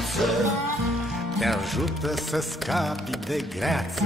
viață Te ajută să scapi de greață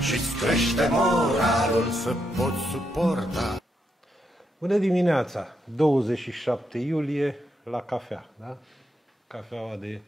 Și-ți crește moralul să poți suporta Bună dimineața! 27 iulie la cafea, da? Cafeaua de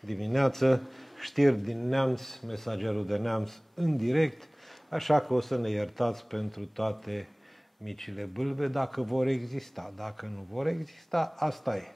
dimineață, știri din Neamț, mesagerul de Neamț în direct, așa că o să ne iertați pentru toate micile bâlbe dacă vor exista. Dacă nu vor exista, asta e.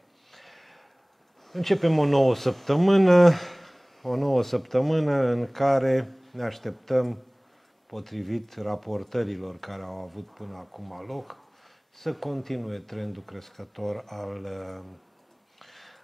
Începem o nouă săptămână, o nouă săptămână în care ne așteptăm, potrivit raportărilor care au avut până acum loc, să continue trendul crescător al,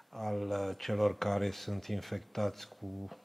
al celor care sunt infectați cu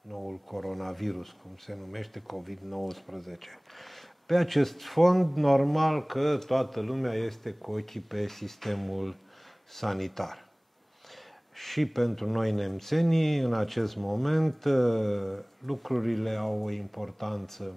noul coronavirus, cum se numește COVID-19. Pe acest fond, normal că toată lumea este cu ochii pe sistemul sanitar. Și pentru noi nemțenii, în acest moment, lucrurile au o importanță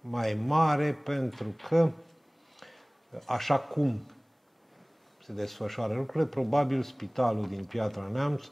mai mare pentru că, așa cum se desfășoară lucrurile, probabil spitalul din Piatra Neamț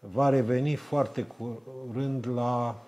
va reveni foarte curând la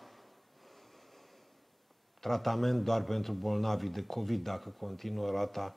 tratament doar pentru bolnavii de COVID dacă continuă rata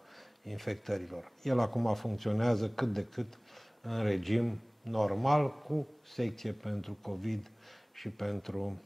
infectărilor. El acum funcționează cât de cât în regim normal cu secție pentru COVID și pentru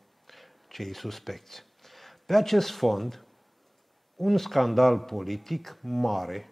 cei suspecți. Pe acest fond, un scandal politic mare,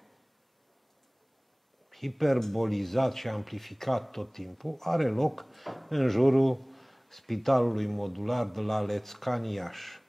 hiperbolizat și amplificat tot timpul, are loc în jurul spitalului modular de la Lețcani Iași.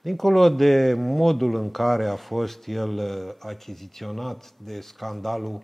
Dincolo de modul în care a fost el uh, achiziționat de scandalul,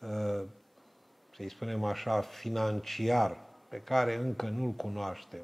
uh, să-i spunem așa, financiar, pe care încă nu-l cunoaștem,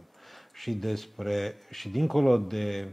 și, despre, și dincolo de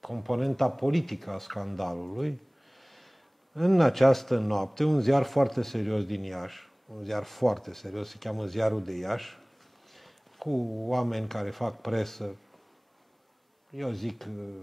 componenta politică a scandalului, în această noapte, un ziar foarte serios din Iași, un ziar foarte serios, se cheamă Ziarul de Iași, cu oameni care fac presă eu zic, uh,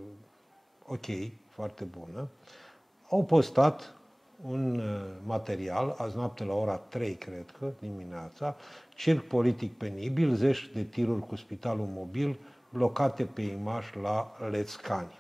ok, foarte bună, au postat un uh, material, azi noapte la ora 3, cred că, dimineața, circ politic penibil, zeci de tiruri cu spitalul mobil blocate pe imaj la Lețcani.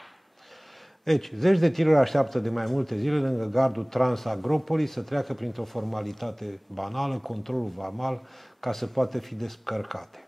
Deci, zeci de tiruri așteaptă de mai multe zile lângă gardul Transagropoli să treacă printr-o formalitate banală, controlul vamal, ca să poată fi descărcate.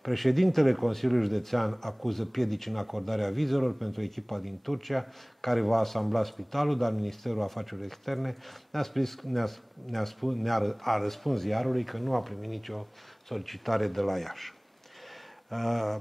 Președintele Consiliului Județean acuză piedici în acordarea vizelor pentru echipa din Turcia, care va asambla spitalul, dar Ministerul Afacerilor Externe ne-a, spus, ne-a, ne-a, spus, ne-a a răspuns iarului că nu a primit nicio solicitare de la Iași. Uh,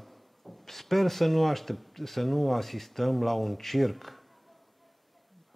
sper să nu, aștept, să nu asistăm la un circ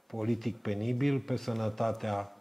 politic penibil pe sănătatea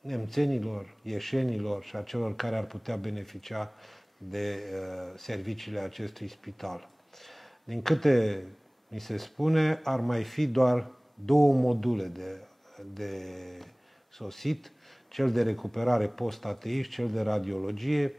nemțenilor, ieșenilor și a celor care ar putea beneficia de uh, serviciile acestui spital. Din câte mi se spune, ar mai fi doar două module de, de sosit, cel de recuperare post-ateiști, cel de radiologie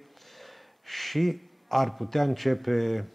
și ar putea începe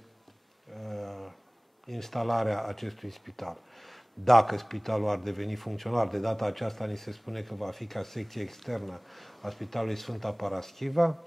uh, instalarea acestui spital. Dacă spitalul ar deveni funcțional, de data aceasta ni se spune că va fi ca secție externă a Spitalului Sfânta Paraschiva,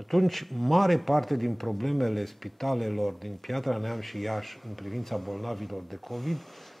atunci mare parte din problemele spitalelor din Piatra Neam și Iași în privința bolnavilor de COVID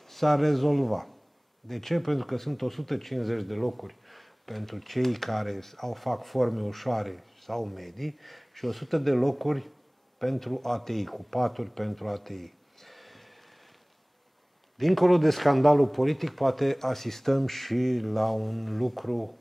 s-a rezolvat. De ce? Pentru că sunt 150 de locuri pentru cei care au fac forme ușoare sau medii și 100 de locuri pentru ATI, cu paturi pentru ATI. Dincolo de scandalul politic, poate asistăm și la un lucru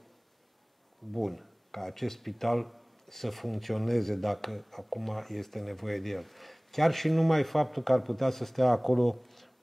bun, ca acest spital să funcționeze dacă acum este nevoie de el. Chiar și numai faptul că ar putea să stea acolo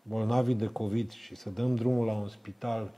bolnavii de COVID și să dăm drumul la un spital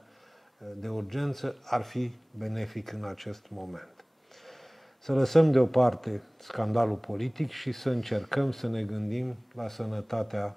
eh, de urgență ar fi benefic în acest moment. Să lăsăm deoparte scandalul politic și să încercăm să ne gândim la sănătatea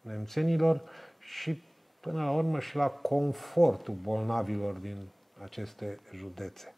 nemțenilor și, până la urmă, și la confortul bolnavilor din aceste județe.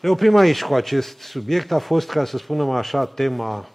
Ne oprim aici cu acest subiect. A fost, ca să spunem așa, tema,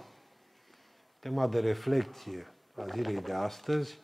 tema de reflexie a zilei de astăzi.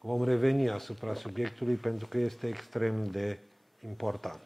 Vom reveni asupra subiectului pentru că este extrem de important.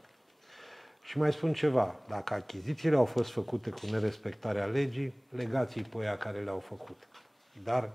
Și mai spun ceva, dacă achizițiile au fost făcute cu nerespectarea legii, legați-i pe aia care le-au făcut. Dar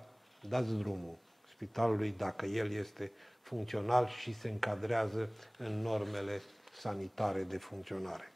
dați drumul spitalului dacă el este funcțional și se încadrează în normele sanitare de funcționare.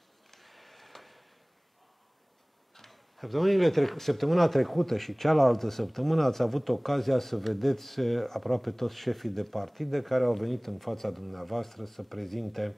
Săptămâna trecută și cealaltă săptămână ați avut ocazia să vedeți eh, aproape toți șefii de partide care au venit în fața dumneavoastră să prezinte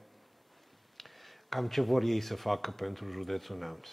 cam ce vor ei să facă pentru județul Neamț.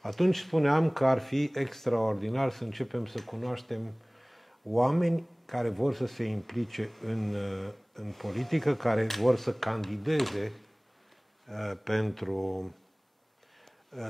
Atunci spuneam că ar fi extraordinar să începem să cunoaștem oameni care vor să se implice în, eh, în politică, care vor să candideze uh, pentru Uh,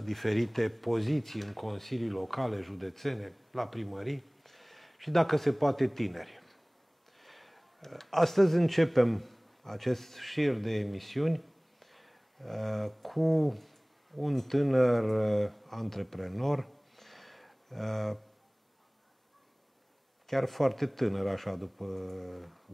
diferite poziții în consilii locale, județene, la primării și, dacă se poate, tineri. Uh, astăzi începem acest șir de emisiuni uh, cu un tânăr antreprenor, chiar foarte tânăr, așa, după,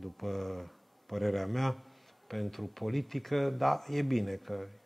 după părerea mea, pentru politică, dar e bine că Uh,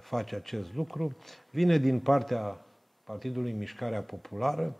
face acest lucru, vine din partea Partidului Mișcarea Populară,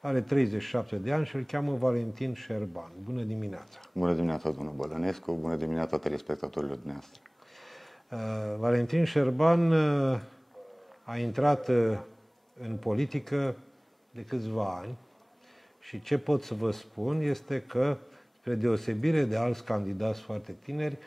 are 37 de ani și îl cheamă Valentin Șerban. Bună dimineața! Bună dimineața, domnul Bălănescu, bună dimineața telespectatorilor dumneavoastră. Uh, Valentin Șerban uh, a intrat în politică de câțiva ani și ce pot să vă spun este că, spre deosebire de alți candidați foarte tineri,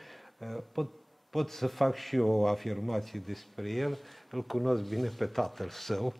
pot pot să fac și eu o afirmație despre el. Îl cunosc bine pe tatăl său,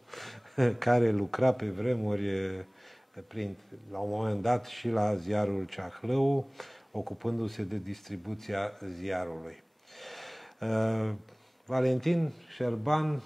care lucra pe vremuri prin, la un moment dat și la ziarul Ceahlău, ocupându-se de distribuția ziarului. Uh, Valentin Șerban,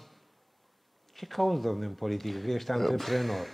ce cauți, domnule, în politică? Ești antreprenor.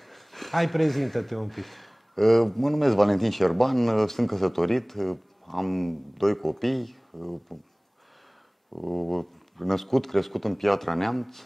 Hai, prezintă-te un pic. Uh, mă numesc Valentin Șerban, uh, sunt căsătorit, am doi copii, Uh, născut, crescut în Piatra Neamț.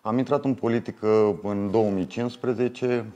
Am intrat în politică în 2015.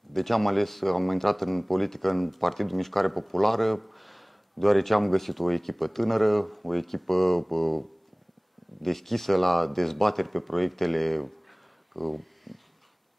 De ce am ales, am intrat în politică în Partidul Mișcare Populară? Deoarece am găsit o echipă tânără, o echipă uh, deschisă la dezbateri pe proiectele uh,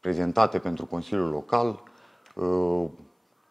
prezentate pentru Consiliul Local,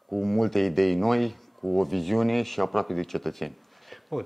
cu multe idei noi, cu o viziune și aproape de cetățeni. Bun.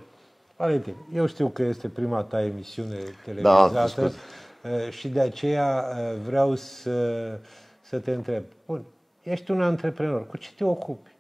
Valentin, eu știu că este prima ta emisiune televizată da, și de aceea vreau să, să te întreb. Bun, ești un antreprenor, cu ce te ocupi?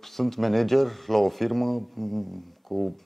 Sunt manager la o firmă cu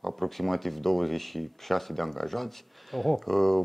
aproximativ 26 de angajați. Oho.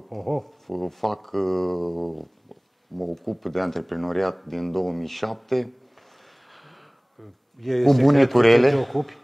Oho. Fac, mă ocup de antreprenoriat din 2007. E cu bune curele. Te ocupi?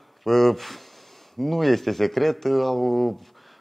Nu este secret,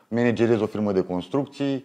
managerez o firmă de construcții,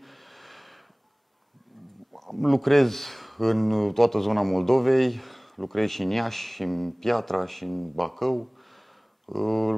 lucrez în toată zona Moldovei, lucrez și în Iași, și în Piatra, și în Bacău.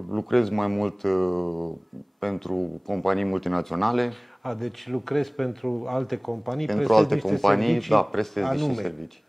Lucrez mai mult uh, pentru companii multinaționale. A, deci lucrez pentru alte companii, pentru alte companii, da, prestez niște servicii.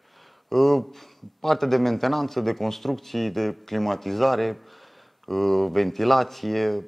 Uh, Partea de mentenanță, de construcții, de climatizare, Uh, ventilație.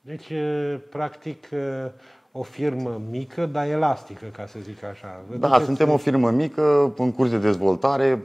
Deci, uh, practic, uh, o firmă mică, dar elastică, ca să zic așa. Vă da, suntem o firmă mică, în curs de dezvoltare.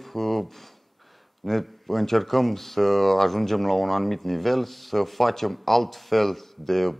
Ne încercăm să ajungem la un anumit nivel, să facem alt fel de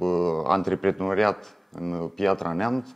antreprenoriat în Piatra Neamț,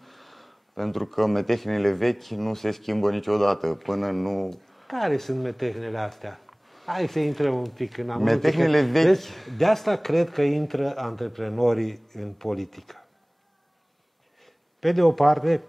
pentru că metehnele vechi nu se schimbă niciodată până nu... Care sunt metehnele astea? Hai să intrăm un pic în amănunte. Metechnele vechi. Vezi, de asta cred că intră antreprenorii în politică. Pe de o parte,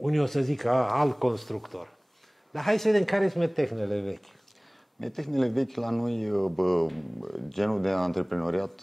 unii o să zică alt constructor. Dar hai să vedem care sunt metehnele vechi. Metehnele vechi la noi, bă, genul de antreprenoriat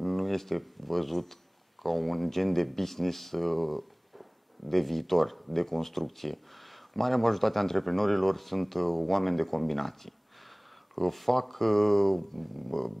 nu este văzut ca un gen de business de viitor, de construcție. Marea majoritate a antreprenorilor sunt oameni de combinații fac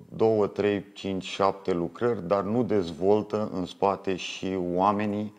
2, 3, 5, 7 lucrări, dar nu dezvoltă în spate și oamenii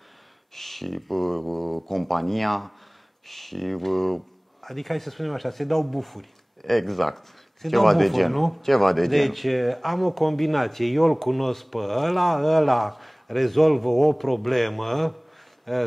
și uh, compania și... Uh, adică, hai să spunem așa, se dau bufuri. Exact. Se Ceva dau bufuri, de gen. Nu? Ceva de deci, gen. Deci am o combinație. Eu îl cunosc pe ăla, ăla rezolvă o problemă, uh,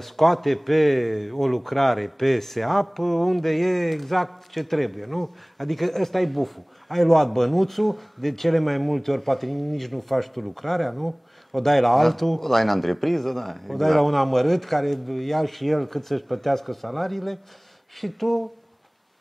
scoate pe o lucrare pe SEAP unde e exact ce trebuie, nu? Adică ăsta e buful. Ai luat bănuțul, de cele mai multe ori poate nici nu faci tu lucrarea, nu? O dai la altul. Da, o dai în întrepriză, da. O exact. dai la un amărât care ia și el cât să-și plătească salariile și tu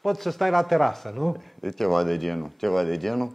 poți să stai la terasă, nu? E ceva de genul, ceva de genul.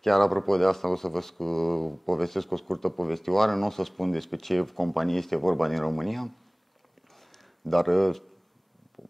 Chiar apropo de asta o să vă scu- povestesc o scurtă povestioară, nu o să spun despre ce companie este vorba din România, dar uh,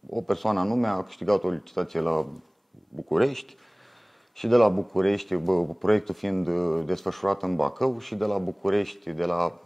o persoană anume a câștigat o licitație la București și de la București, bă, proiectul fiind uh, desfășurat în Bacău și de la București, de la,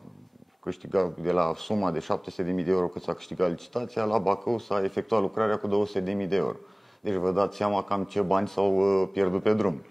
câștiga, de la suma de 700.000 de euro cât s-a câștigat licitația, la Bacău s-a efectuat lucrarea cu 200.000 de euro. Deci vă dați seama cam ce bani s-au uh, pierdut pe drum.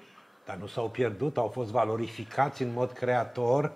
Dar nu s-au pierdut, au fost valorificați în mod creator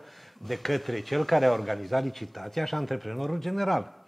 de către cel care a organizat licitația și antreprenorul general.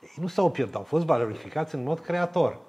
Ei nu s-au pierdut, au fost valorificați în mod creator.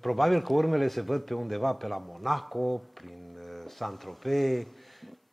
Probabil că urmele se văd pe undeva pe la Monaco, prin uh, Saint-Tropez,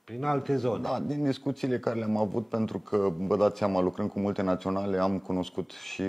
prin alte zone. Da, din discuțiile care le-am avut, pentru că, vă dați seama, lucrând cu multe naționale, am cunoscut și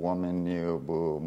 oameni bă,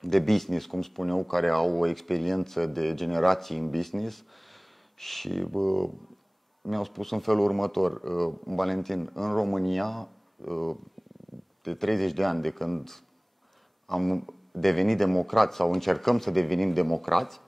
de business, cum spun eu, care au o experiență de generații în business și bă, mi-au spus în felul următor, uh, Valentin, în România, uh, de 30 de ani de când am devenit democrați sau încercăm să devenim democrați,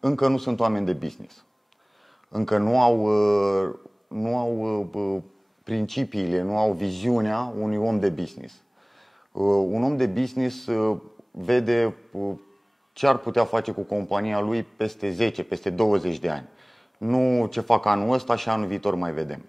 încă nu sunt oameni de business. Încă nu au, uh, nu au principiile, nu au viziunea unui om de business. Un om de business vede ce ar putea face cu compania lui peste 10, peste 20 de ani. Nu ce fac anul ăsta și anul viitor mai vedem.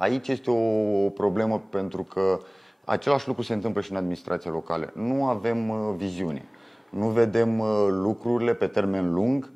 Aici este o problemă pentru că același lucru se întâmplă și în administrația locală. Nu avem uh, viziune. Nu vedem uh, lucrurile pe termen lung.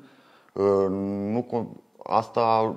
Uh, nu, asta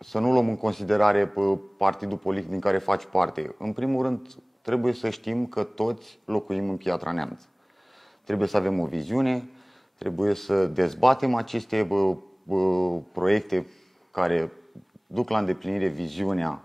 să nu luăm în considerare partidul politic din care faci parte. În primul rând, trebuie să știm că toți locuim în Piatra Neamț. Trebuie să avem o viziune, trebuie să dezbatem aceste bă, bă, proiecte care duc la îndeplinire viziunea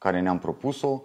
care ne-am propus-o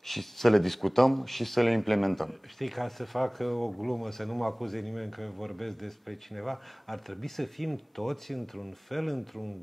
și să le discutăm și să le implementăm. Știi, ca să fac o glumă, să nu mă acuze nimeni că vorbesc despre cineva, ar trebui să fim toți într-un fel, într-un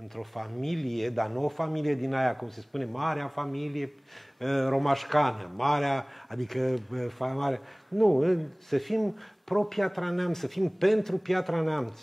într-o familie, dar nu o familie din aia, cum se spune, marea familie uh, romașcană, marea, adică uh, mare. Nu, să fim pro-Piatra Neamț, să fim pentru Piatra Neamț.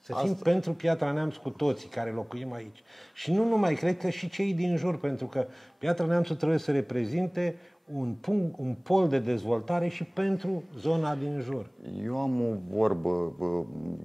Să fim Asta. pentru Piatra Neamț cu toții care locuim aici. Și nu numai, cred că și cei din jur, pentru că Piatra Neamț trebuie să reprezinte un, punct, un pol de dezvoltare și pentru zona din jur. Eu am o vorbă,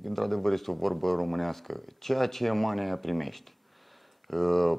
într-adevăr este o vorbă românească. Ceea ce emane aia primești. Ă,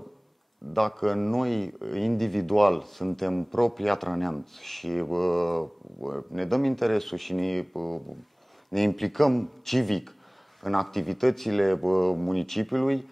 dacă noi individual suntem propria Neamț și ne dăm interesul și ne, ne implicăm civic în activitățile municipiului,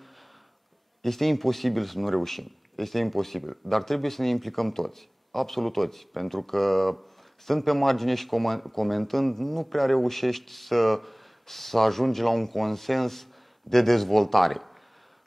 este imposibil să nu reușim. Este imposibil. Dar trebuie să ne implicăm toți. Absolut toți. Pentru că stând pe margine și comentând, nu prea reușești să, să ajungi la un consens de dezvoltare.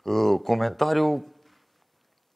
Uh, comentariul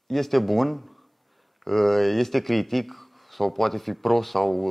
este bun, uh, este critic sau poate fi pro sau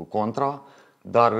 uh, contra, dar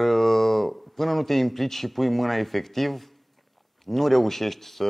până nu te implici și pui mâna efectiv, nu reușești să,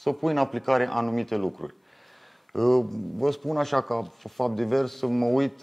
să pui în aplicare anumite lucruri. Vă spun așa ca fapt divers, mă uit,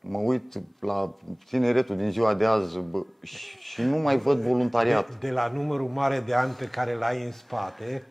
mă uit la tineretul din ziua de azi și nu mai văd voluntariat. De, de la numărul mare de ani pe care l-ai în spate,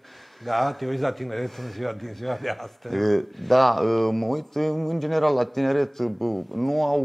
da, te uiți la tineretul în ziua, din ziua de astăzi. Da, mă uit în general la tineret, nu au,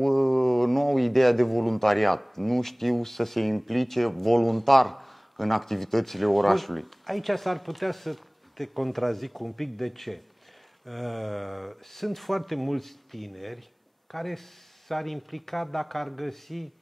nu au ideea de voluntariat, nu știu să se implice voluntar în activitățile orașului. Aici s-ar putea să te contrazic un pic. De ce? Uh, sunt foarte mulți tineri care s-ar implica dacă ar găsi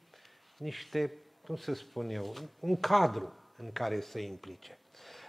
niște, cum să spun eu, un cadru în care să implice.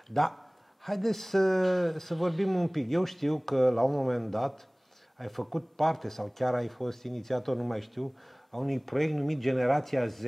Dar haideți să, să vorbim un pic. Eu știu că la un moment dat ai făcut parte sau chiar ai fost inițiator, nu mai știu, a unui proiect numit Generația Z.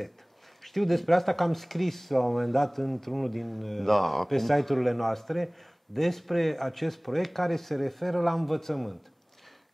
Știu despre asta că am scris la un moment dat într-unul din da, pe acum... site-urile noastre despre acest proiect care se referă la învățământ.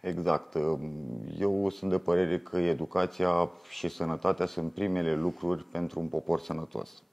Exact. Eu sunt de părere că educația și sănătatea sunt primele lucruri pentru un popor sănătos.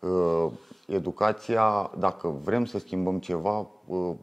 Uh, educația, dacă vrem să schimbăm ceva, uh,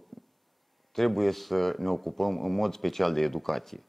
trebuie să ne ocupăm în mod special de educație.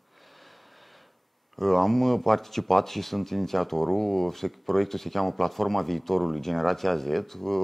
Uh, am participat și sunt inițiatorul, proiectul se cheamă Platforma Viitorului Generația Z.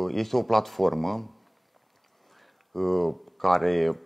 Este o platformă care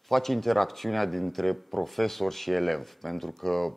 face interacțiunea dintre profesor și elev, pentru că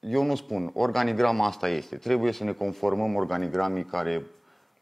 eu nu spun, organigrama asta este. Trebuie să ne conformăm organigramii care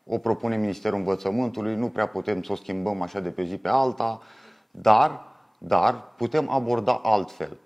o propune Ministerul Învățământului, nu prea putem să o schimbăm așa de pe zi pe alta, dar, dar putem aborda altfel.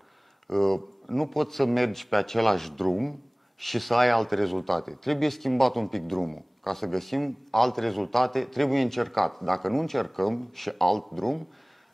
Uh, nu poți să mergi pe același drum și să ai alte rezultate. Trebuie schimbat un pic drumul. Ca să găsim alte rezultate, trebuie încercat. Dacă nu încercăm și alt drum,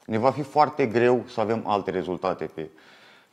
ne va fi foarte greu să avem alte rezultate pe,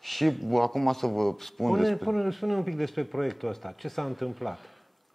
și acum să vă spun spune, despre... Spune, spune un pic despre proiectul ăsta. Ce s-a întâmplat?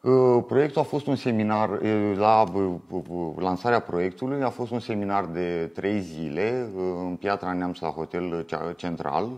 Uh, proiectul a fost un seminar, uh, la uh, lansarea proiectului a fost un seminar de trei zile în Piatra Neamț la Hotel Central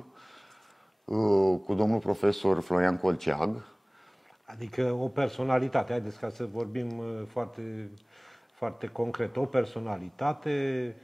cu domnul profesor Florian Colceag. Adică o personalitate, haideți ca să vorbim foarte, foarte concret, o personalitate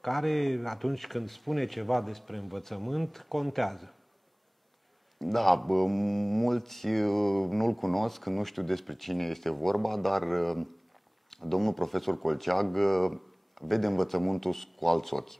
care atunci când spune ceva despre învățământ contează. Da, bă, mulți uh, nu-l cunosc, nu știu despre cine este vorba, dar uh, domnul profesor Colceag uh, vede învățământul cu alți ochi.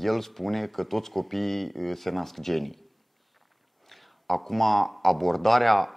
El spune că toți copiii se nasc genii. Acum, abordarea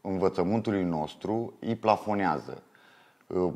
învățământului nostru îi plafonează.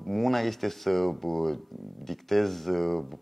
Una este să dictezi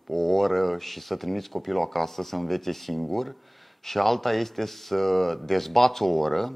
o oră și să trimiți copilul acasă să învețe singur, și alta este să dezbați o oră,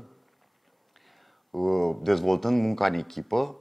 uh, dezvoltând munca în echipă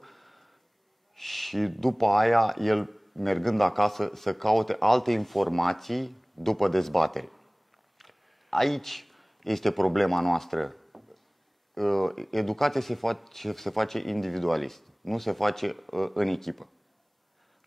și după aia el mergând acasă să caute alte informații după dezbatere. Aici este problema noastră. Uh, educația se face, se face individualist, nu se face uh, în echipă.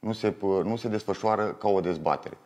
Nu se, nu se desfășoară ca o dezbatere.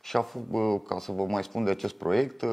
Și a fost, ca să vă mai spun de acest proiect,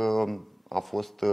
a fost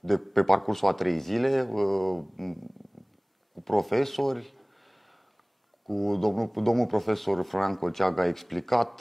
de pe parcursul a trei zile cu profesori, cu domnul, domnul profesor Florian Colceag a explicat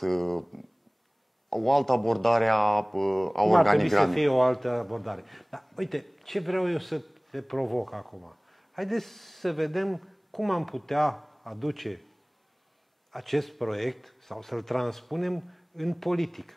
o altă abordare a, a organigramei. să fie o altă abordare. Dar, uite, ce vreau eu să te provoc acum? Haideți să vedem cum am putea aduce acest proiect sau să-l transpunem în politică.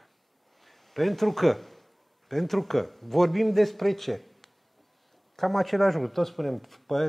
Pentru că, pentru că vorbim despre ce? Cam același lucru. Toți spunem,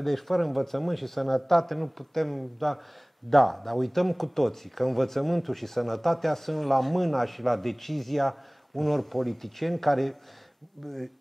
deci fără învățământ și sănătate nu putem da... Da, dar uităm cu toții că învățământul și sănătatea sunt la mâna și la decizia unor politicieni care,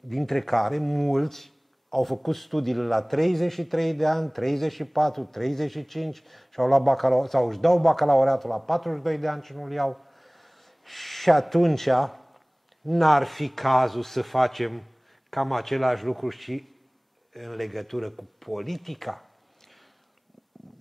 dintre care mulți au făcut studiile la 33 de ani, 34, 35 și au luat bacalaureat, sau își dau bacalaureatul la 42 de ani și nu-l iau. Și atunci n-ar fi cazul să facem cam același lucru și în legătură cu politica?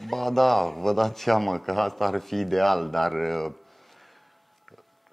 Ba da, vă dați seama că asta ar fi ideal, dar uh,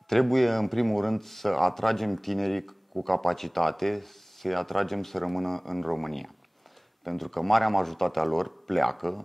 trebuie în primul rând să atragem tinerii cu capacitate, să-i atragem să rămână în România. Pentru că marea majoritate a lor pleacă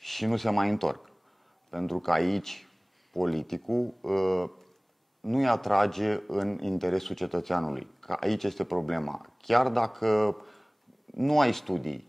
și nu se mai întorc. Pentru că aici politicul uh, nu-i atrage în interesul cetățeanului. Că aici este problema. Chiar dacă nu ai studii, uh,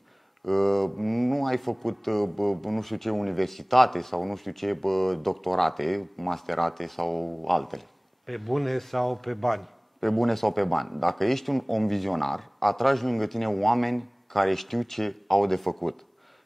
nu ai făcut uh, nu știu ce universitate sau nu știu ce doctorate, masterate sau altele. Pe bune sau pe bani? Pe bune sau pe bani. Dacă ești un om vizionar, atragi lângă tine oameni care știu ce au de făcut.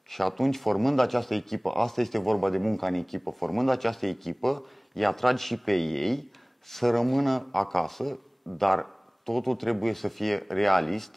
Și atunci, formând această echipă, asta este vorba de munca în echipă, formând această echipă, îi atragi și pe ei să rămână acasă, dar totul trebuie să fie realist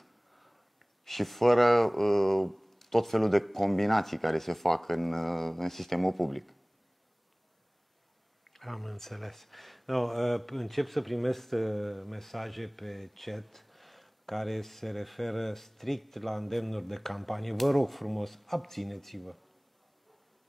și fără uh, tot felul de combinații care se fac în, uh, în sistemul public. Am înțeles. No, uh, încep să primesc uh, mesaje pe chat care se referă strict la îndemnuri de campanie. Vă rog frumos, abțineți-vă.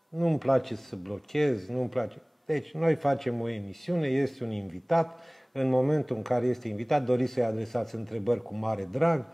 Nu-mi place să blochez, nu-mi place. Deci, noi facem o emisiune, este un invitat. În momentul în care este invitat, doriți să-i adresați întrebări cu mare drag,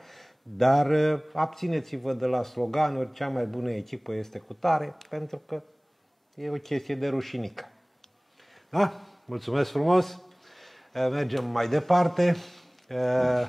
dar uh, abțineți-vă de la sloganuri, cea mai bună echipă este cu tare, pentru că e o chestie de rușinică. Da? Mulțumesc frumos! Uh, mergem mai departe uh,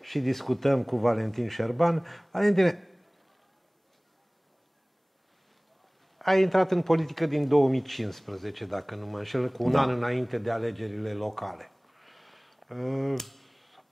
și discutăm cu Valentin Șerban. Valentine, ai intrat în politică din 2015, dacă nu mă înșel, cu un da. an înainte de alegerile locale.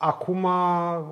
Uh, acum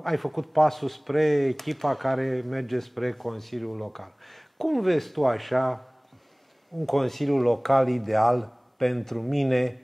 ai făcut pasul spre echipa care merge spre Consiliul Local. Cum vezi tu așa un Consiliu Local ideal pentru mine,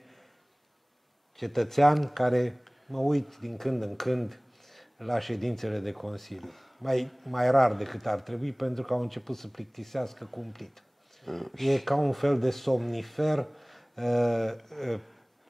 cetățean care mă uit din când în când la ședințele de Consiliu? Mai, mai rar decât ar trebui, pentru că au început să plictisească cumplit. E ca un fel de somnifer, uh, uh,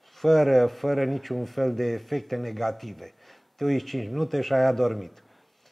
fără, fără niciun fel de efecte negative. Te uiți 5 minute și ai adormit.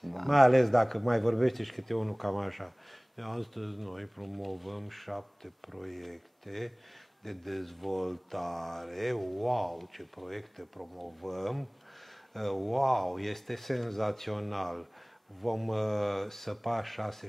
Da. Mai ales dacă mai vorbește și câte unul cam așa. De astăzi noi promovăm șapte proiecte de dezvoltare. Wow, ce proiecte promovăm! Uh, wow, este senzațional! Vom săpa șase,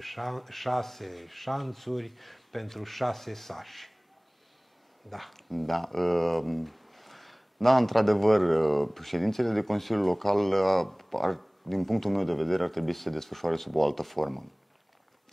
șase șanțuri pentru șase sași. Da. Da. Um, da, într-adevăr, uh, ședințele de Consiliu Local, uh, ar, din punctul meu de vedere, ar trebui să se desfășoare sub o altă formă.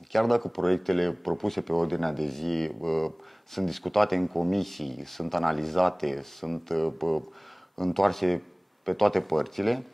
Chiar dacă proiectele propuse pe ordinea de zi uh, sunt discutate în comisii, sunt analizate, sunt întoarse pe toate părțile,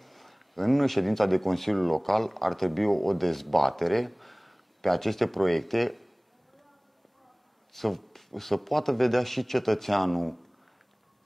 în ședința de Consiliu Local ar trebui o dezbatere pe aceste proiecte să, să poată vedea și cetățeanul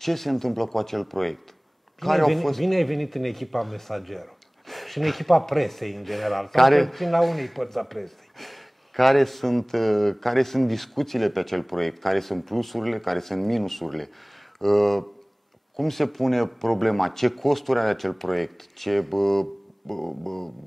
ce se întâmplă cu acel proiect. Bine, care ai, venit, fost... bine ai venit în echipa Mesagero și în echipa presei în general, care, sau la unei părți a presei. Care sunt, uh, care sunt discuțiile pe acel proiect, care sunt plusurile, care sunt minusurile, uh, cum se pune problema, ce costuri are acel proiect, ce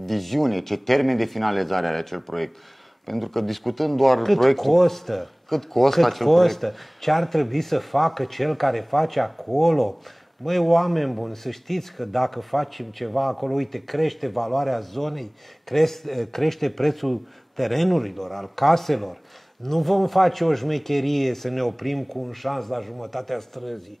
viziune, ce termen de finalizare are acel proiect. Pentru că discutând doar Cât proiectul... costă? Cât costă Cât acel costă? proiect? Ce ar trebui să facă cel care face acolo? Măi, oameni buni, să știți că dacă facem ceva acolo, uite, crește valoarea zonei, crește, crește prețul terenurilor, al caselor. Nu vom face o șmecherie să ne oprim cu un șans la jumătatea străzii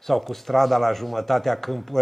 sau cu strada la jumătatea câmp, uh,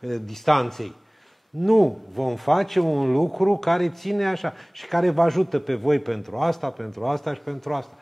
uh, distanței nu, vom face un lucru care ține așa și care vă ajută pe voi pentru asta, pentru asta și pentru asta.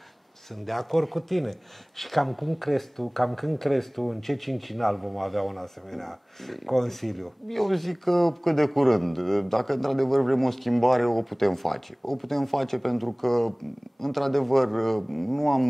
Sunt de acord cu tine. Și cam cum crezi tu, cam când crezi tu, în ce cincinal vom avea un asemenea consiliu? Eu zic că cât de curând. Dacă într-adevăr vrem o schimbare, o putem face. O putem face pentru că, într-adevăr, nu am,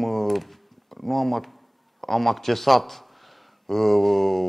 nu am, am accesat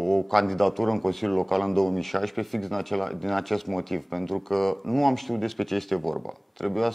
o candidatură în Consiliul Local în 2016 fix din, acela, din acest motiv, pentru că nu am știut despre ce este vorba. Trebuia,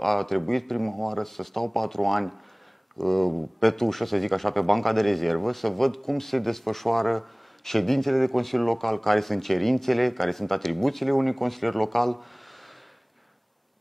a trebuit prima oară să stau patru ani uh, pe tușă, să zic așa, pe banca de rezervă, să văd cum se desfășoară ședințele de Consiliul Local, care sunt cerințele, care sunt atribuțiile unui consilier local,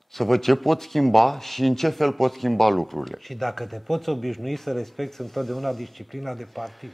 să văd ce pot schimba și în ce fel pot schimba lucrurile. Și dacă te poți obișnui să respecti întotdeauna disciplina de partid.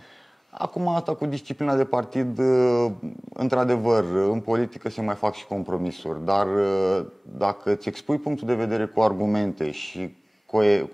Acum asta cu disciplina de partid, uh, într-adevăr, în politică se mai fac și compromisuri, dar uh, dacă îți expui punctul de vedere cu argumente și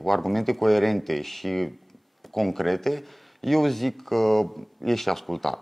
cu argumente coerente și concrete, eu zic că ești ascultat.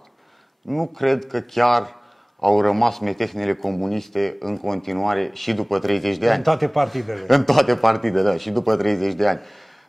Nu cred că chiar au rămas metehnele comuniste în continuare și după 30 de ani. În toate partidele. În toate partidele, da, și după 30 de ani.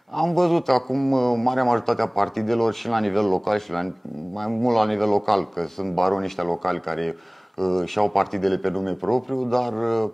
Am văzut acum uh, marea majoritate a partidelor și la nivel local și la, mai mult la nivel local, că sunt baroni ăștia locali care uh, și-au partidele pe nume propriu, dar uh,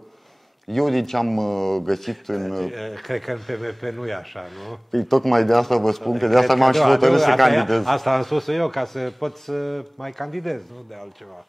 eu din ce am uh, găsit în... Uh, cred că în PMP nu e așa, nu? Păi tocmai de asta vă spun, că de asta m-am și hotărât să candidez. Asta am spus eu, ca să pot să mai candidez, nu de altceva.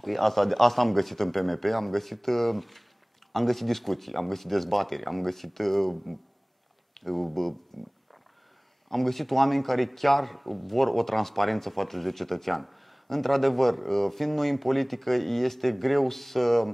Păi asta, asta am găsit în PMP, am găsit, am găsit discuții, am găsit dezbateri, am găsit am găsit oameni care chiar vor o transparență față de cetățean. Într-adevăr, fiind noi în politică, este greu să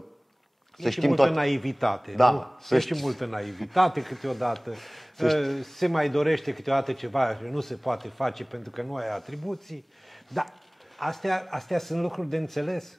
Să e știm și multă toate. naivitate. Da, nu? să e ști- și multă naivitate câteodată. Uh, Se mai dorește câteodată ceva și nu se poate face pentru că nu ai atribuții. Dar astea, astea sunt lucruri de înțeles.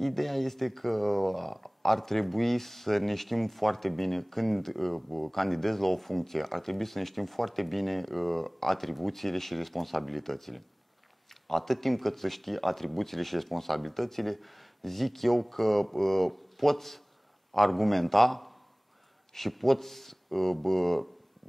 Ideea este că ar trebui să ne știm foarte bine când uh, candidezi la o funcție, ar trebui să ne știm foarte bine uh, atribuțiile și responsabilitățile. Atât timp cât să știi atribuțiile și responsabilitățile, zic eu că uh, poți argumenta și poți uh, bă,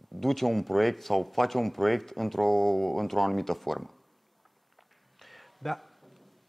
duce un proiect sau face un proiect într-o, într-o anumită formă. Dar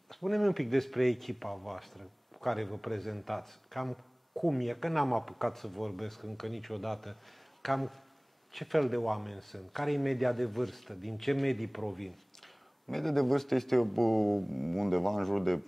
spune-mi un pic despre echipa voastră cu care vă prezentați. Cam cum e, că n-am apucat să vorbesc încă niciodată, cam ce fel de oameni sunt, care e media de vârstă, din ce medii provin. Media de vârstă este bă, undeva în jur de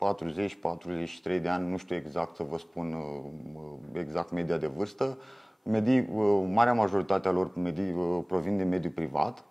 40-43 de ani, nu știu exact să vă spun uh, exact media de vârstă. Medii, uh, marea majoritate a lor medii uh, provin de mediul privat.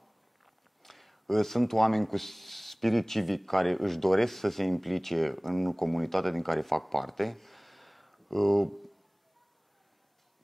Uh, Sunt oameni cu spirit civic care își doresc să se implice în comunitatea din care fac parte. Uh,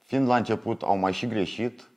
Fiind la început, au mai și greșit,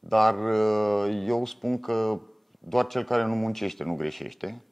dar uh, eu spun că doar cel care nu muncește nu greșește.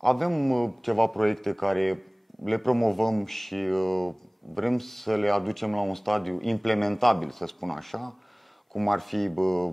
Uh, Avem uh, ceva proiecte care le promovăm și uh, vrem să le aducem la un stadiu implementabil, să spun așa, cum ar fi bă,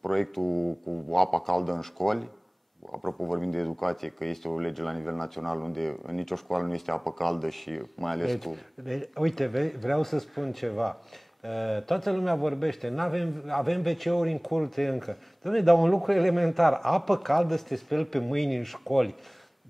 proiectul cu apa caldă în școli. Apropo, vorbim de educație, că este o lege la nivel național unde în nicio școală nu este apă caldă și mai ales Deci, cu deci, uite, ve- vreau să spun ceva. Uh, Toată lumea vorbește, n-avem, avem WC-uri în curte încă. Dom'le, dar un lucru elementar, apă caldă să te speli pe mâini în școli,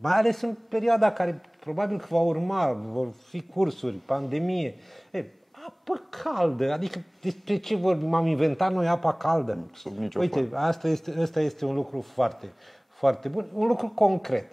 mai ales în perioada care probabil că va urma, vor fi cursuri, pandemie. E, apă caldă, adică despre ce vorbim? M-am inventat noi apa caldă? Sub nicio Uite, formă. asta este, asta este un lucru foarte, foarte bun, un lucru concret.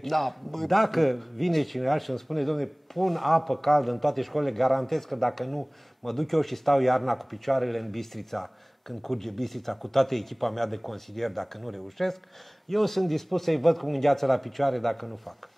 Deci, Da, bă- dacă vine cineva și îmi spune, domnule, pun apă caldă în toate școlile, garantez că dacă nu, mă duc eu și stau iarna cu picioarele în Bistrița, când curge Bistrița, cu toată echipa mea de consilier, dacă nu reușesc, eu sunt dispus să-i văd cum îngheață la picioare dacă nu fac.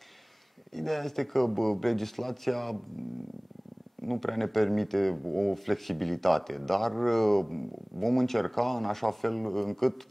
Ideea este că bă, legislația m, nu prea ne permite o flexibilitate, dar uh, vom încerca în așa fel încât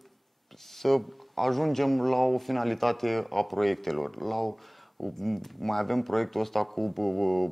să ajungem la o finalitate a proiectelor. La o, m, mai avem proiectul ăsta cu bă,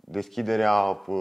deschiderea bă,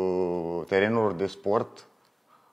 terenurilor de sport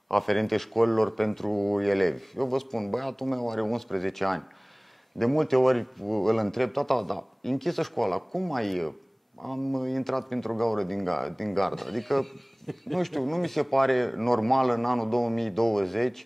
aferente școlilor pentru elevi. Eu vă spun, băiatul meu are 11 ani. De multe ori uh, îl întreb, tata, da, închisă școala, cum ai uh, am uh, intrat printr-o gaură din, ga- din gardă. Adică, nu știu, nu mi se pare normal în anul 2020 s-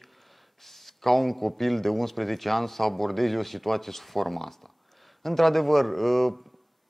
ca un copil de 11 ani să abordeze o situație sub forma asta. Într-adevăr, uh,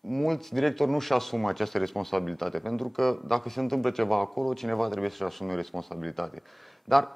mulți directori nu-și asumă această responsabilitate, pentru că dacă se întâmplă ceva acolo, cineva trebuie să-și asume responsabilitate. Dar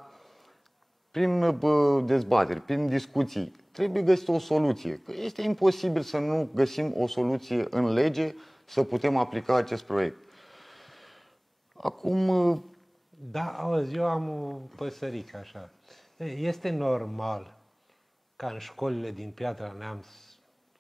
prin bă, dezbateri, prin discuții, trebuie găsită o soluție. Că este imposibil să nu găsim o soluție în lege să putem aplica acest proiect. Acum, uh, Da, auzi, eu am o păsărică așa. Este normal ca în școlile din Piatra Neamț,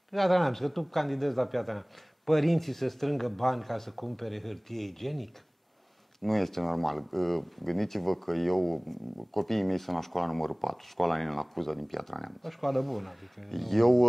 Piatra Neamț, că tu candidezi la Piatra Neamț, părinții să strângă bani ca să cumpere hârtie igienică? nu este normal. Uh, Gândiți-vă că eu, copiii mei sunt la școala numărul 4, școala Nina Cuza din Piatra Neamț. O școală bună, adică... Eu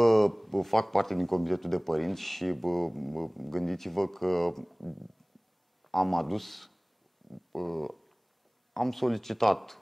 uh, fac parte din comitetul de părinți și uh, uh, gândiți-vă că am adus, uh, am solicitat cu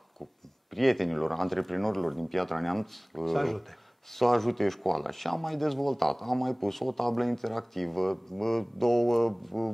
prietenilor, antreprenorilor din Piatra Neamț uh, Să ajute. să ajute școala și am mai dezvoltat. Am mai pus o tablă interactivă, uh, două uh,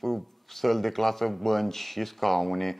uh, săli de clasă, bănci și scaune.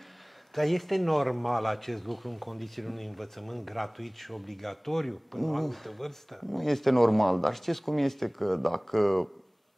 Dar este normal acest lucru în condițiile unui învățământ gratuit și obligatoriu până la o anumită vârstă? Nu este normal, dar știți cum este că dacă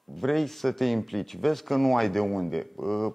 vrei să te implici, vezi că nu ai de unde, uh,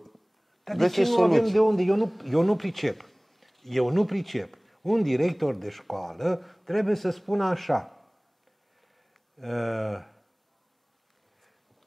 Dar de ce găsești nu avem soluții. de unde? Eu nu, eu nu pricep. Eu nu pricep. Un director de școală trebuie să spună așa. Uh,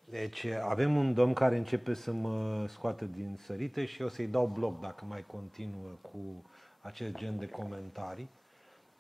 Deci avem un domn care începe să mă scoată din sărite și eu să-i dau bloc dacă mai continuă cu acest gen de comentarii.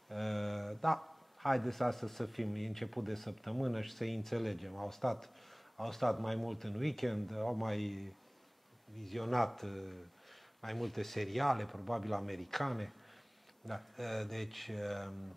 Uh, Da, haideți astăzi să fim, e început de săptămână și să înțelegem. Au stat au stat mai mult în weekend, au mai vizionat uh, mai multe seriale, probabil americane. Da. Uh, deci, um,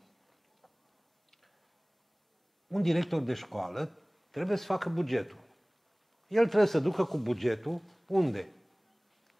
un director de școală trebuie să facă bugetul. El trebuie să ducă cu bugetul unde?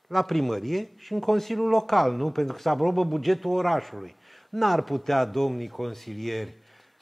La primărie și în Consiliul Local, nu? Pentru că se aprobă bugetul orașului. N-ar putea domnii consilieri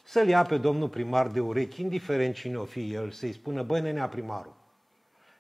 să-l ia pe domnul primar de urechi, indiferent cine o fi el, să-i spună, băi, nenea primarul,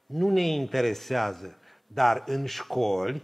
nu ne interesează, dar în școli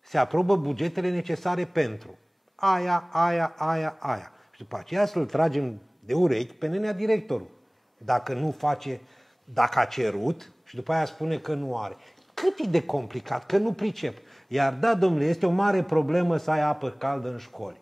se aprobă bugetele necesare pentru aia, aia, aia, aia. Și după aceea să-l tragem de urechi pe nenea directorul. Dacă nu face, dacă a cerut și după aia spune că nu are. Cât e de complicat, că nu pricep. Iar da, domnule, este o mare problemă să ai apă caldă în școli.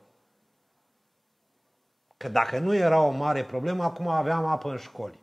Că dacă nu era o mare problemă, acum aveam apă în școli.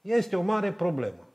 Este o mare problemă.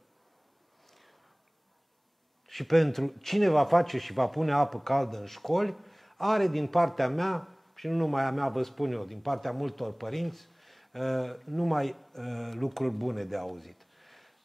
Și pentru cine va face și va pune apă caldă în școli, are din partea mea, și nu numai a mea, vă spun eu, din partea multor părinți, uh, numai uh, lucruri bune de auzit.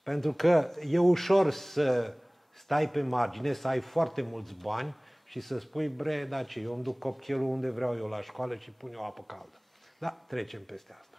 Pentru că e ușor să stai pe margine, să ai foarte mulți bani și să spui, bre, da ce, eu îmi duc copilul unde vreau eu la școală și pun eu apă caldă. Da, trecem peste asta.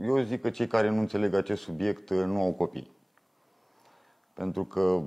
Eu zic că cei care nu înțeleg acest subiect uh, nu au copii. Pentru că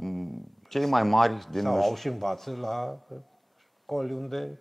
cei mai mari din... Sau au și învață la școli unde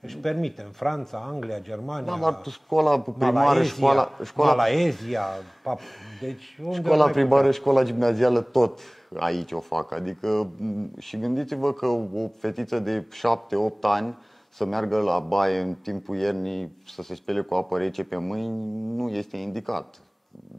își permite, în Franța, Anglia, Germania... Da, dar școala primară, Malaezia, școala... școala Malaezia, pap, deci unde Școala primară, școala gimnazială, tot aici o fac. Adică, și gândiți-vă că o fetiță de 7-8 ani să meargă la baie în timpul iernii, să se spele cu apă rece pe mâini, nu este indicat.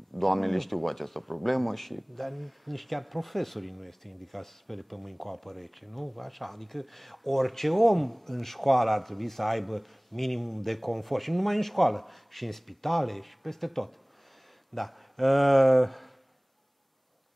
Doamnele știu această problemă și... Dar nici chiar profesorii nu este indicat să spele pe mâini cu apă rece, nu? Așa, adică orice om în școală ar trebui să aibă minimum de confort. Și nu numai în școală, și în spitale și peste tot. Da. Uh...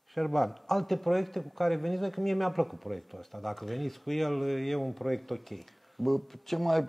Șerban, alte proiecte cu care veniți, că mie mi-a plăcut proiectul ăsta. Dacă veniți cu el, e un proiect ok. Bă, ce, mai,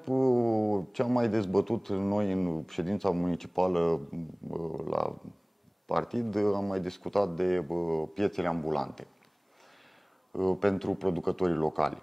ce am mai dezbătut noi în ședința municipală la partid, am mai discutat de piețele ambulante pentru producătorii locali.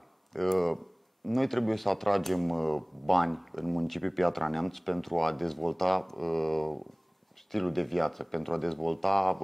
Noi trebuie să atragem bani în municipiul Piatra Neamț pentru a dezvolta stilul de viață, pentru a dezvolta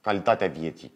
calitatea vieții.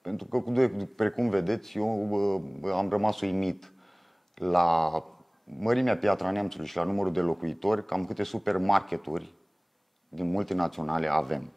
Pentru că, precum vedeți, eu am rămas uimit la mărimea Piatra Neamțului și la numărul de locuitori, cam câte supermarketuri din multinaționale avem.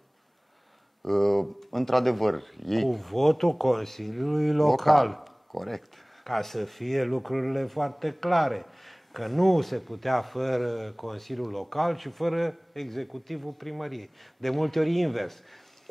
Uh, într-adevăr, ei... Cu votul Consiliului Local. local. Corect. Ca să fie lucrurile foarte clare. Că nu se putea fără Consiliul Local și fără executivul primăriei. De multe ori invers.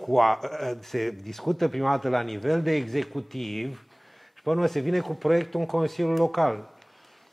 Cu a, se discută prima dată la nivel de executiv și până se vine cu proiectul în Consiliul Local.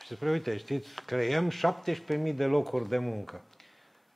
Și spune, uite, știți, creăm 17.000 de locuri de muncă.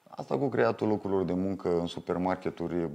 Asta cu creatul locurilor de muncă în supermarketuri,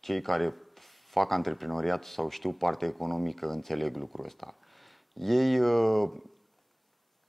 cei care fac antreprenoriat sau știu partea economică înțeleg lucrul ăsta. Ei uh,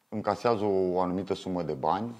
încasează o anumită sumă de bani,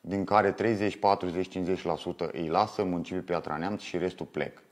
din care 30, 40, 50% îi lasă municipiul Piatra Neamț și restul plec.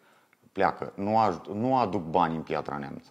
Pleacă. Nu, aj- nu aduc bani în Piatra Neamț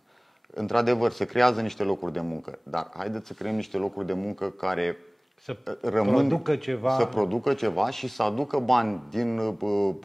într-adevăr, se creează niște locuri de muncă, dar haideți să creăm niște locuri de muncă care să rămân, producă ceva. să producă ceva și să aducă bani din uh,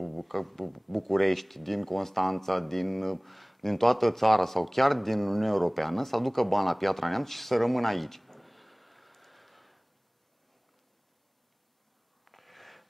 București, din Constanța, din, uh, din toată țara sau chiar din Uniunea Europeană, să aducă bani la Piatra Neamț și să rămână aici.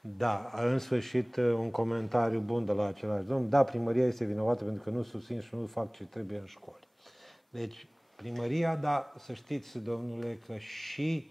Da, în sfârșit uh, un comentariu bun de la același domn. Da, primăria este vinovată pentru că nu susțin și nu fac ce trebuie în școli. Deci, primăria, dar să știți, domnule, că și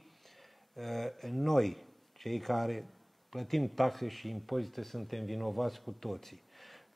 uh, noi, cei care plătim taxe și impozite, suntem vinovați cu toții.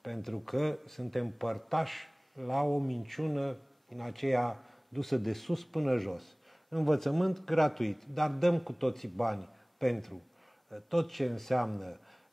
Pentru că suntem părtași la o minciună în aceea dusă de sus până jos. Învățământ gratuit, dar dăm cu toții bani pentru uh, tot ce înseamnă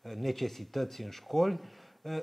uh, necesități în școli, uh,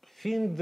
fiind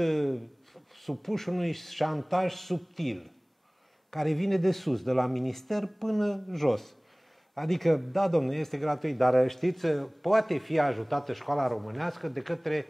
supuși unui șantaj subtil, care vine de sus, de la minister până jos. Adică, da, domnule, este gratuit, dar știți, poate fi ajutată școala românească de către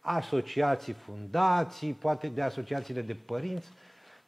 asociații, fundații, poate de asociațiile de părinți.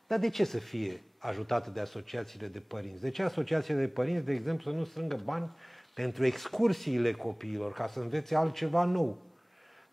Dar de ce să fie ajutată de asociațiile de părinți? De ce asociațiile de părinți, de exemplu, să nu strângă bani pentru excursiile copiilor, ca să învețe altceva nou?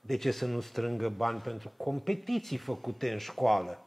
De ce să nu strângă bani pentru competiții făcute în școală?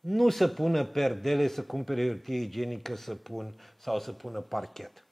Nu să pună perdele, să cumpere hârtie igienică, să pun sau să pună parchet.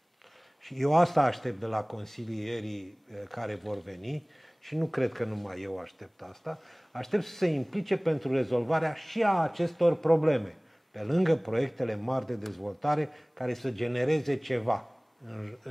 Și eu asta aștept de la consilierii eh, care vor veni și nu cred că numai eu aștept asta. Aștept să se implice pentru rezolvarea și a acestor probleme, pe lângă proiectele mari de dezvoltare care să genereze ceva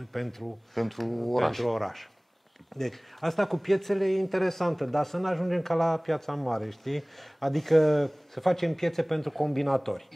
pentru, pentru oraș. Pentru oraș. Deci, asta cu piețele e interesantă, dar să nu ajungem ca la piața mare, știi? Adică să facem piețe pentru combinatori.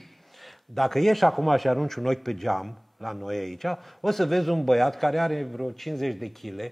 Dacă ieși acum și arunci un ochi pe geam, la noi aici, o să vezi un băiat care are vreo 50 de kg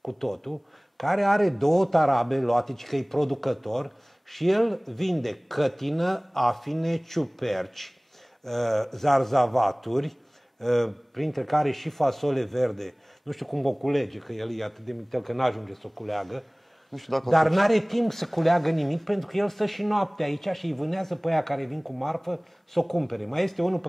cu totul, care are două tarabe luate, că e producător, și el vinde cătină, afine, ciuperci, uh, zarzavaturi, uh, printre care și fasole verde. Nu știu cum o culege, că el e atât de mitel că n-ajunge să o culeagă. Nu știu dacă Dar n-are timp să culeagă nimic pentru că el stă și noapte aici și îi vânează pe aia care vin cu marfă să o cumpere. Mai este unul pe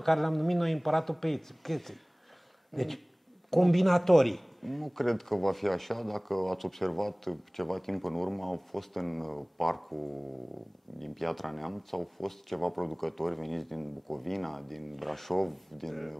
care l-am numit noi împăratul pieței. Deci, combinatorii. Nu cred că va fi așa. Dacă ați observat ceva timp în urmă, au fost în uh, parcul din Piatra Neamț, au fost ceva producători veniți din Bucovina, din Brașov, din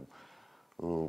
uh,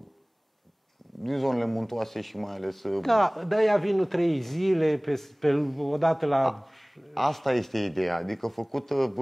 din zonele muntoase și mai ales... Uh, da, de aia vin trei zile, pe, pe, odată la... A, asta este ideea, adică făcută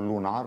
lunar,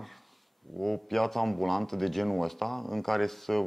o piață ambulantă de genul ăsta, în care să,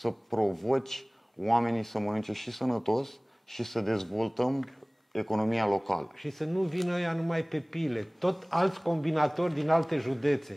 să provoci oamenii să mănânce și sănătos și să dezvoltăm economia locală. Și să nu vină ea numai pe pile, tot alți combinatori din alte județe.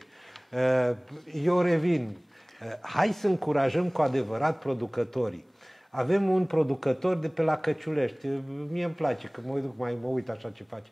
Uh, eu revin, uh, hai să încurajăm cu adevărat producătorii. Avem un producător de pe la Căciulești. Mie îmi place că mă uit, mai mă uit așa ce face.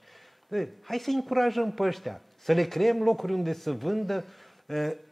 De, hai să încurajăm pe ăștia, să le creăm locuri unde să vândă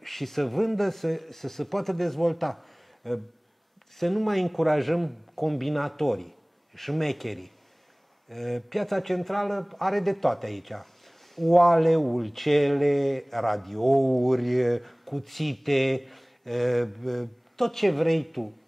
și să vândă, să, să se poată dezvolta. Să nu mai încurajăm combinatorii, șmecherii. Piața centrală are de toate aici. Oale, ulcele, radiouri, cuțite, tot ce vrei tu Eh,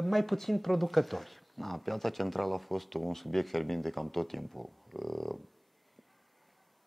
mai puțin producători. Da, piața centrală a fost un subiect fierbinte cam tot timpul. Eh,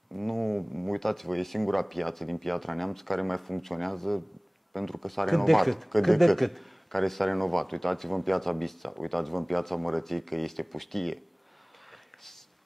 nu, uitați-vă, e singura piață din Piatra Neamț care mai funcționează pentru că s-a cât renovat. De cât. Cât, cât de, de cât. Care s-a renovat. Uitați-vă în piața Bistrița, uitați-vă în piața Mărăției că este pustie.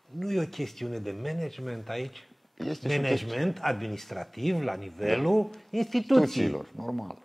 Nu e o chestiune de management aici? Este management administrativ la nivelul da. instituțiilor. Normal.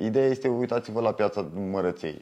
Ideea este, uitați-vă la piața Mărăței.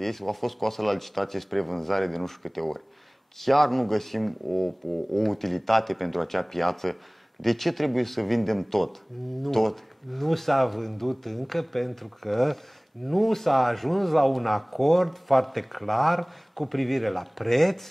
Ei a fost scoasă la licitație spre vânzare de nu știu câte ori. Chiar nu găsim o, o, o utilitate pentru acea piață. De ce trebuie să vindem tot? Nu, tot? nu s-a vândut încă pentru că nu s-a ajuns la un acord foarte clar cu privire la preț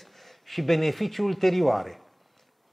și beneficii ulterioare.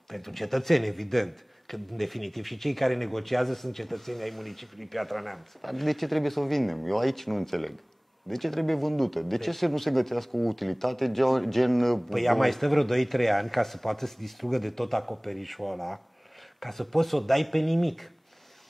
Pentru cetățeni, evident. Că, în definitiv, și cei care negociază sunt cetățenii ai municipiului Piatra Neamț. Dar de ce trebuie să o vindem? Eu aici nu înțeleg. De ce trebuie vândută? De ce să nu se gătească o utilitate gen... Păi ea mai stă vreo 2-3 ani ca să poată să distrugă de tot acoperișul ăla, ca să poți să o dai pe nimic.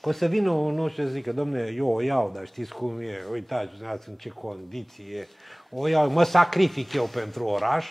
Că o să vină unul și să zică, domne, eu o iau, dar știți cum e, uitați, în ce condiții e, o iau, mă sacrific eu pentru oraș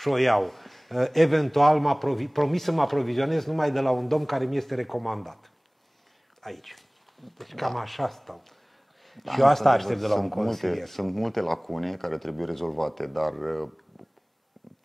și o iau. Uh, eventual m-a promis să mă aprovizionez numai de la un domn care mi este recomandat. Aici. Deci cam da. așa stau. Da, și eu asta aștept de la un consilier. Multe, sunt multe lacune care trebuie rezolvate, dar uh,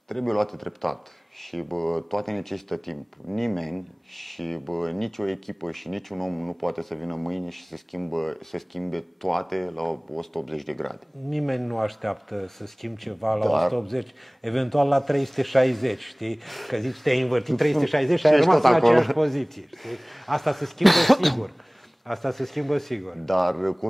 trebuie luate treptat și bă, toate necesită timp. Nimeni și bă, nicio echipă și niciun om nu poate să vină mâine și să, schimbă, să schimbe toate la 180 de grade. Nimeni nu așteaptă să schimbi ceva la Dar... 180, eventual la 360, știi? Că zici, te-ai învârtit 360 și ai rămas în aceeași poziție, știi? Asta se schimbă sigur. Asta se schimbă sigur. Dar cu o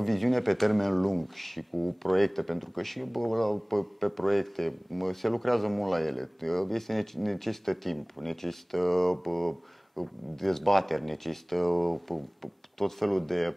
viziune pe termen lung și cu proiecte, pentru că și bă, pe, pe proiecte se lucrează mult la ele. Este, necesită timp, necesită bă, dezbateri, necesită bă, tot felul de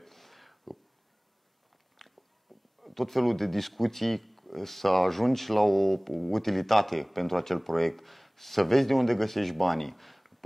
tot felul de discuții să ajungi la o utilitate pentru acel proiect, să vezi de unde găsești banii.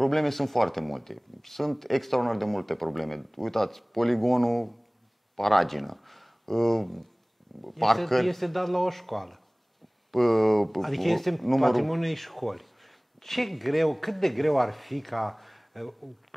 Probleme sunt foarte multe. Sunt extraordinar de multe probleme. Uitați, poligonul Paragină. Uh, Este, este dat la o școală. Adică este în numărul... patrimoniul școli. Ce greu, cât de greu ar fi ca uh,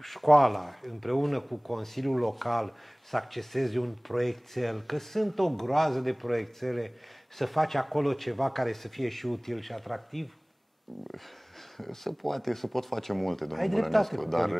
școala împreună cu Consiliul Local să acceseze un proiectel, că sunt o groază de proiectele, să faci acolo ceva care să fie și util și atractiv? Se poate, se pot face multe, domnule Bălănescu, dar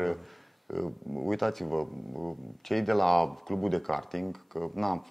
uh, uitați-vă, uh, cei de la clubul de karting, că na,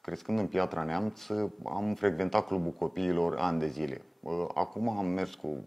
crescând în Piatra Neamț, am frecventat clubul copiilor ani de zile. Uh, acum am mers cu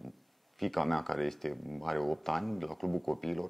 fica mea, care este, are 8 ani, la clubul copiilor.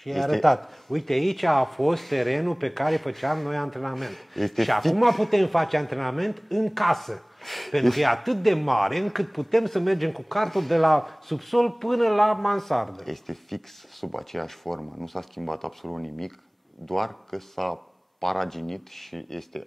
Și i-a arătat. Uite, aici a fost terenul pe care făceam noi antrenament. Este și fi... acum putem face antrenament în casă. Pentru că e atât de mare încât putem să mergem cu cartul de la subsol până la mansardă. Este fix sub aceeași formă. Nu s-a schimbat absolut nimic, doar că s-a paraginit și este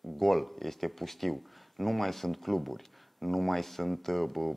gol, este pustiu. Nu mai sunt cluburi, nu mai sunt uh,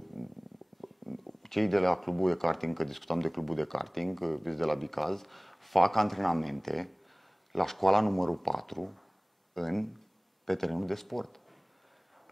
cei de la clubul de karting, că discutam de clubul de karting, de la Bicaz, fac antrenamente la școala numărul 4 în, pe terenul de sport.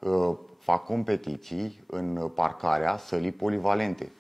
Uh, fac competiții în parcarea sălii polivalente.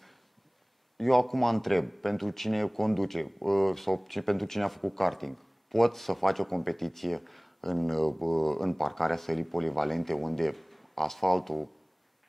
Eu acum întreb, pentru cine conduce uh, sau pentru cine a făcut karting, pot să faci o competiție în, uh, în parcarea sălii polivalente unde asfaltul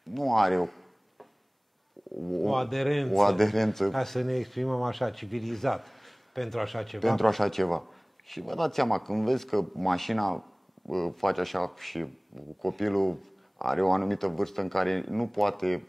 nu are o o, o, aderență, o aderență. Ca să ne exprimăm așa, civilizat, pentru așa ceva. Pentru așa ceva. Și vă dați seama, când vezi că mașina face așa și copilul are o anumită vârstă în care nu poate,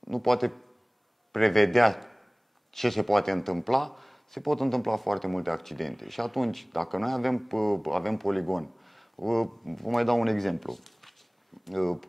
nu poate prevedea ce se poate întâmpla, se pot întâmpla foarte multe accidente. Și atunci, dacă noi avem, avem poligon, vă mai dau un exemplu.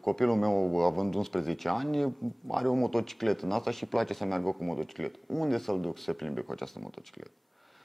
Copilul meu, având 11 ani, are o motocicletă în asta și place să meargă cu motocicletă. Unde să-l duc să se plimbe cu această motocicletă?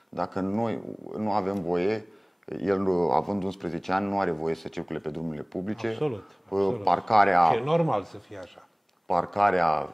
Dacă noi nu avem voie, el, având 11 ani, nu are voie să circule pe drumurile publice. Absolut. absolut. Parcarea, e normal să fie așa. Parcarea,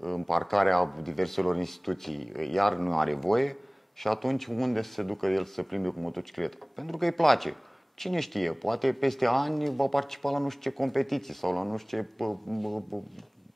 în parcarea diverselor instituții, iar nu are voie. Și atunci unde să se ducă el să plimbe cu motocicletă? Pentru că îi place. Cine știe, poate peste ani va participa la nu știu ce competiții sau la nu știu ce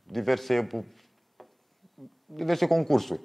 diverse, diverse concursuri.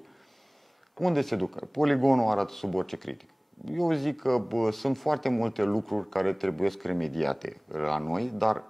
Unde se ducă? Poligonul arată sub orice critică. Eu zic că bă, sunt foarte multe lucruri care trebuie remediate la noi, dar,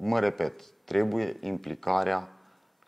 mă repet, trebuie implicarea,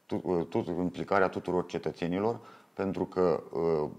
tu, tu, implicarea tuturor cetățenilor, pentru că uh,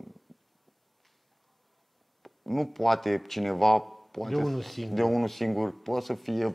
nu poate cineva poate de unul singur, de unul singur poate să fie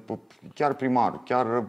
chiar primar, chiar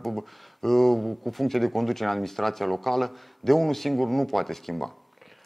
cu funcție de conducere în administrația locală, de unul singur nu poate schimba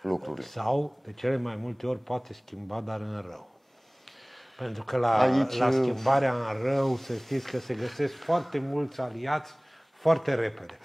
lucrurile. Sau, de cele mai multe ori, poate schimba, dar în rău. Pentru că la, Aici... la schimbarea în rău, să știți că se găsesc foarte mulți aliați foarte repede.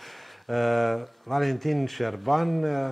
Uh, Valentin Șerban, uh,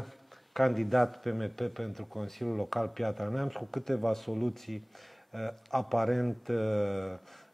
candidat PMP pentru Consiliul Local Piatra Neamț, cu câteva soluții uh, aparent uh,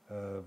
uh,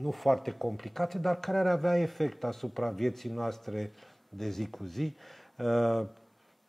nu foarte complicate, dar care ar avea efect asupra vieții noastre de zi cu zi. Uh,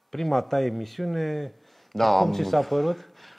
prima ta emisiune, da, cum am... ți s-a părut?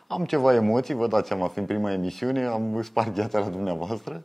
Am ceva emoții, vă dați seama, fiind prima emisiune, am spart gheața la dumneavoastră,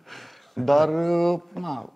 dar na,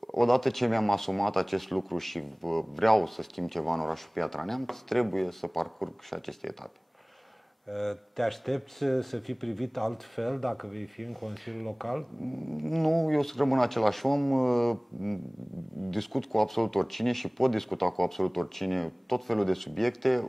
odată ce mi-am asumat acest lucru și vreau să schimb ceva în orașul Piatra Neamț, trebuie să parcurg și aceste etape. Te aștepți să fii privit altfel dacă vei fi în Consiliul Local? Nu, eu sunt rămân același om, discut cu absolut oricine și pot discuta cu absolut oricine tot felul de subiecte,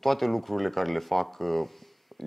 toate lucrurile care le fac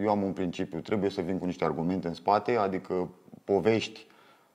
eu am un principiu, trebuie să vin cu niște argumente în spate, adică povești,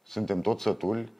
suntem toți sătuli,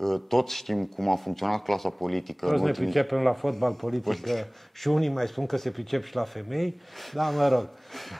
ă, toți știm cum a funcționat clasa politică. Toți ne pricepem la fotbal politic păi- și unii mai spun că se pricep și la femei, da, mă rog.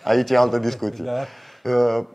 Aici e altă discuție. da. Ă,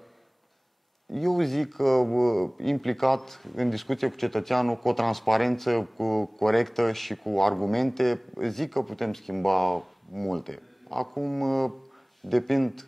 eu zic că ă, implicat în discuție cu cetățeanul, cu o transparență cu corectă și cu argumente, zic că putem schimba multe. Acum depind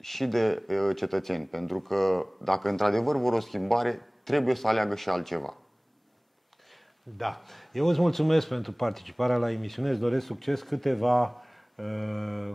și de cetățeni, pentru că dacă într-adevăr vor o schimbare, trebuie să aleagă și altceva. Da. Eu îți mulțumesc pentru participarea la emisiune, îți doresc succes. Câteva uh,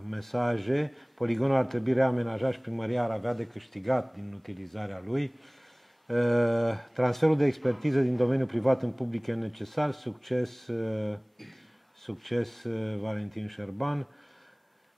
mesaje. Poligonul ar trebui reamenajat și primăria ar avea de câștigat din utilizarea lui. Uh, transferul de expertiză din domeniul privat în public e necesar. Succes, uh, succes uh, Valentin Șerban.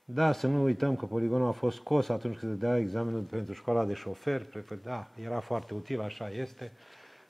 Da, să nu uităm că poligonul a fost scos atunci când se dea examenul pentru școala de șofer. Da, era foarte util, așa este.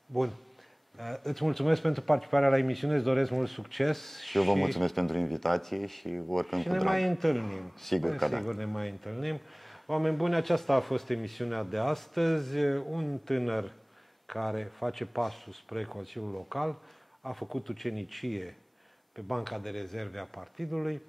Bun. Uh, îți mulțumesc pentru participarea la emisiune, îți doresc mult succes. Și eu vă mulțumesc pentru invitație și oricând și cu ne drag. mai întâlnim. Sigur că da. Sigur ne mai întâlnim. Oameni buni, aceasta a fost emisiunea de astăzi. Un tânăr care face pasul spre Consiliul Local a făcut ucenicie pe banca de rezerve a partidului.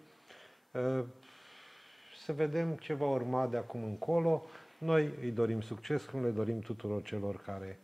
Uh, Să vedem ce va urma de acum încolo. Noi îi dorim succes, cum le dorim tuturor celor care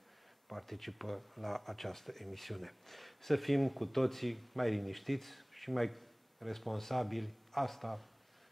participă la această emisiune. Să fim cu toții mai liniștiți și mai responsabili. Asta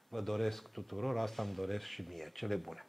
vă doresc tuturor, asta îmi doresc și mie. Cele bune!